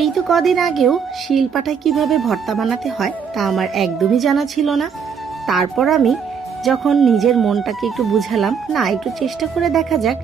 এই তো কদিন আগেও শিলপাটায় কীভাবে ভর্তা বানাতে হয় তা আমার একদমই জানা ছিল না। তারপর আমি যখন নিজের মনটাকে একটু বুঝালাম, না, একটু চেষ্টা করে দেখা যাক।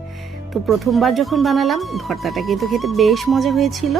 তো প্রথমবার যখন বানালাম, ভর্তাটা কিন্তু খেতে বেশ মজা হয়েছিল।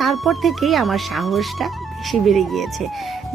তারপর থেকেই আমার সাহসটা বেশি বেড়ে গিয়েছে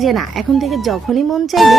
যে, না, এখন থেকে যখনই মন চাইবে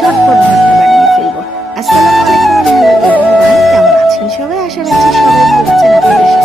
চটপট ভর্তা বানিয়ে ফেলব। আসসালামু আলাইকুম কেমন আছেন সবাই? আশা রাখছি সবাই ভালো আছেন।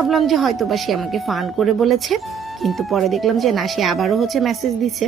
ভাবলাম যে হয়তো বা সে আমাকে ফান করে বলেছে, কিন্তু পরে দেখলাম যে না, সে আবারও হচ্ছে মেসেজ দিছে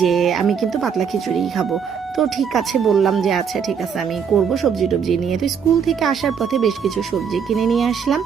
যে আমি কিন্তু পাতলা খিচুড়ি খাব। তো ঠিক আছে, বললাম যে আচ্ছা ঠিক আছে, আমি করব সবজি টবজি নিয়ে। তো স্কুল থেকে আসার পথে বেশ কিছু সবজি কিনে নিয়ে আসলাম।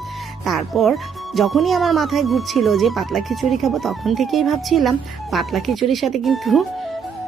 তারপর যখনই আমার মাথায় ঘুরছিল যে পাতলা খিচুড়ি খাব, তখন থেকেই ভাবছিলাম পাতলা খিচুড়ির সাথে কিন্তু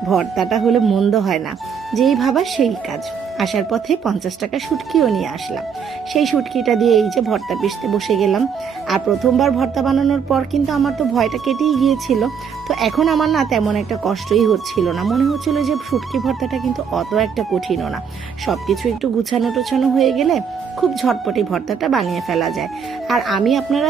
ভর্তাটা হলে মন্দ হয় না। যেই ভাবা সেই কাজ। আসার পথে পঞ্চাশ টাকা শুটকিও নিয়ে আসলাম। সেই শুটকিটা দিয়ে এই যে ভর্তা পিষতে বসে গেলাম। আর প্রথমবার ভর্তা বানানোর পর কিন্তু আমার তো ভয়টা কেটেই গিয়েছিল। তো এখন আমার না তেমন একটা কষ্টই হচ্ছিল না। মনে হচ্ছিল যে শুটকি ভর্তাটা কিন্তু অত একটা কঠিনও না। সব কিছু একটু গুছানো টোছানো হয়ে গেলে খুব ঝটপটি ভর্তাটা বানিয়ে ফেলা যায়। আর আমি আপনারা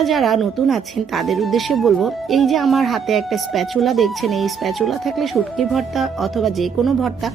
যারা নতুন আছেন, তাদের উদ্দেশ্যে বলব, এই যে আমার হাতে একটা স্প্যাচুলা দেখছেন, এই স্প্যাচুলা থাকলে শুটকি ভর্তা অথবা যে কোনো ভর্তা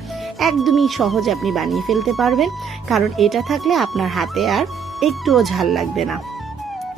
একদমই সহজ আপনি বানিয়ে ফেলতে পারবেন। কারণ এটা থাকলে আপনার হাতে আর একটুও ঝাল লাগবে না।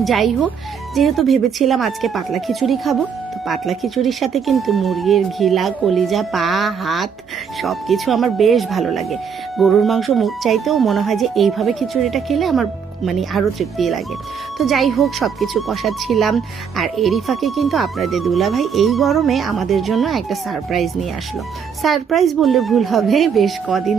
যাই হোক, যেহেতু ভেবেছিলাম আজকে পাতলা খিচুড়ি খাব, তো পাতলা খিচুড়ির সাথে কিন্তু মুরগির ঘিলা, কলিজা, পা, হাত সব কিছু আমার বেশ ভালো লাগে। গরুর মাংস চাইতেও মনে হয় যে এইভাবে খিচুড়িটা খেলে আমার মানে আরও তৃপ্তি লাগে। তো যাই হোক সব কিছু কষাচ্ছিলাম। আর এরই ফাঁকে কিন্তু আপনাদের দুলাভাই এই গরমে আমাদের জন্য একটা সারপ্রাইজ নিয়ে আসলো। সারপ্রাইজ বললে ভুল হবে, বেশ কদিন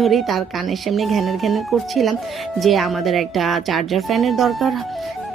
ধরেই তার কানের সামনে ঘ্যানের ঘ্যানের করছিলাম যে আমাদের একটা চার্জার ফ্যানের দরকার।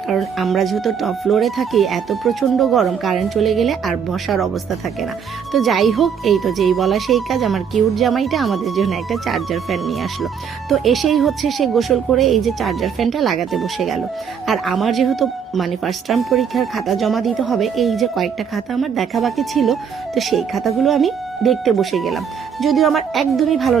কারণ আমরা যেহেতু টপ ফ্লোরে থাকি, এত প্রচণ্ড গরম কারেন্ট চলে গেলে আর বসার অবস্থা থাকে না। তো যাই হোক, এই তো যেই বলা সেই কাজ, আমার কিউট জামাইটা আমাদের জন্য একটা চার্জার ফ্যান নিয়ে আসলো। তো এসেই হচ্ছে সে গোসল করে এই যে চার্জার ফ্যানটা লাগাতে বসে গেল। আর আমার যেহেতু মানে ফার্স্ট টার্ম পরীক্ষার খাতা জমা দিতে হবে, এই যে কয়েকটা খাতা আমার দেখা বাকি ছিল, তো সেই খাতাগুলো আমি দেখতে বসে গেলাম। যদিও আমার একদমই ভালো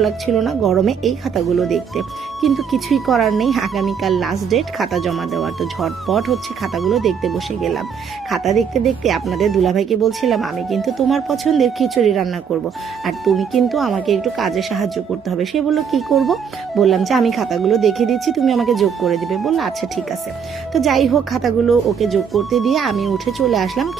লাগছিল না গরমে এই খাতাগুলো দেখতে। কিন্তু কিছুই করার নেই। আগামীকাল লাস্ট ডেট খাতা জমা দেওয়ার। তো ঝটপট হচ্ছে খাতাগুলো দেখতে বসে গেলাম। খাতা দেখতে দেখতে আপনাদের দুলাভাইকে বলছিলাম, আমি কিন্তু তোমার পছন্দের খিচুড়ি রান্না করব। আর তুমি কিন্তু আমাকে একটু কাজে সাহায্য করতে হবে। সে বলল, কি করব? বললাম যে, আমি খাতাগুলো দেখে দিচ্ছি, তুমি আমাকে যোগ করে দেবে। বলল আচ্ছা ঠিক আছে। তো যাই হোক, খাতাগুলো ওকে যোগ করতে দিয়ে আমি উঠে চলে আসলাম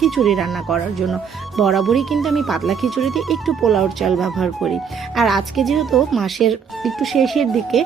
খিচুড়ি রান্না করার জন্য। বরাবরই কিন্তু আমি পাতলা খিচুড়িতে একটু পোলাওর চাল ব্যবহার করি। আর আজকে যেহেতু মাসের একটু শেষের দিকে,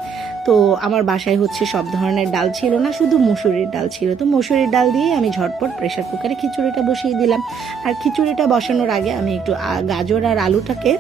তো আমার বাসায় হচ্ছে সব ধরনের ডাল ছিল না, শুধু মুসুরির ডাল ছিল। তো মুসুরির ডাল দিয়ে আমি ঝটপট প্রেশার কুকারে খিচুড়িটা বসিয়ে দিলাম। আর খিচুড়িটা বসানোর আগে আমি একটু গাজর আর আলুটাকে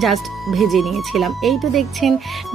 জাস্ট ভেজে নিয়েছিলাম। এই তো দেখছেন,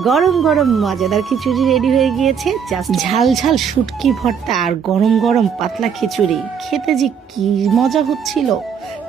গরম গরম মজাদার খিচুড়ি রেডি হয়ে গিয়েছে। জাস্ট ঝাল ঝাল শুটকি ভর্তা আর গরম গরম পাতলা খিচুড়ি। খেতে যে কি মজা হচ্ছিল।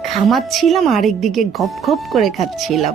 খামাচ্ছিলাম, আরেকদিকে গপ গপ করে খাচ্ছিলাম।